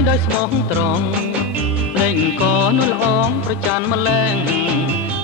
ស្មោះត្រង់លេងកនួនល្អងប្រច័នម្លែង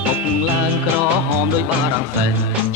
អុកឡើងក្រហមដោយបារាំងសែ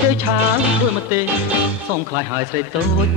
ជើឆាងដូចម្ទេសសូមខ្លាចហើយស្រីតូច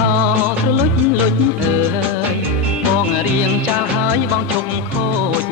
អោត្រលុចលុចអើយបងរៀងចាស់ហើយបងជុំខូច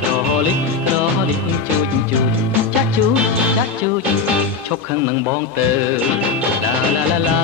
ក្រលិចក្រលិចជូចជូចចាក់ជូចចាក់ជូចឈប់ខឹងនឹងបងទៅឡាឡាឡាឡា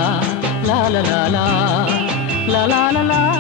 ឡាឡាឡាឡាឡាឡាឡាឡា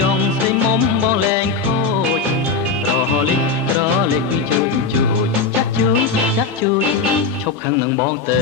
ចង់ស្រីមុំបងលែងខូចក្រលិចក្រលិចជួយជួយចាក់ជួយចាក់ជួយឈប់ខឹងនឹងបងទៅ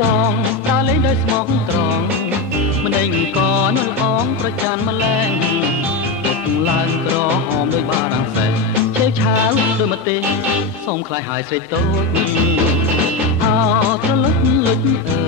បងដើរលេងដោយស្មោះត្រង់ម្នេញកនួនអងប្រច័នម្លែងពុក ឡើងក្រហមដោយបារាំងសែឆេវឆាវដោយម្ទេសសូមខ្លាចហើយស្រីតូចអោត្រលុចលុចអើ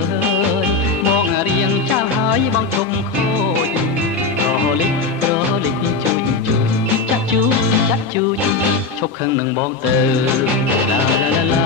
យមករៀងចាំហើយបងជុំខូចក្រលិចក្រលិចជួយជួយចាក់ជួយចាក់ជួយឈប់ខឹងនឹងបងទៅឡាឡាឡាឡា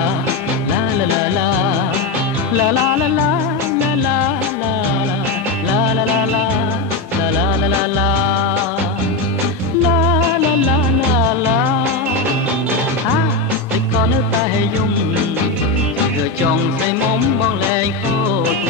ឡាឡាឡា la la la នៅតែយំគឺចង់ស្រីមុំបងលែងខូច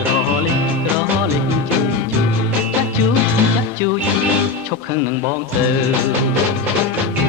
ក្រលិចក្រលិចជួយជួយចាក់ជួយចាក់ជួយឈប់ខឹងនឹងបងទៅ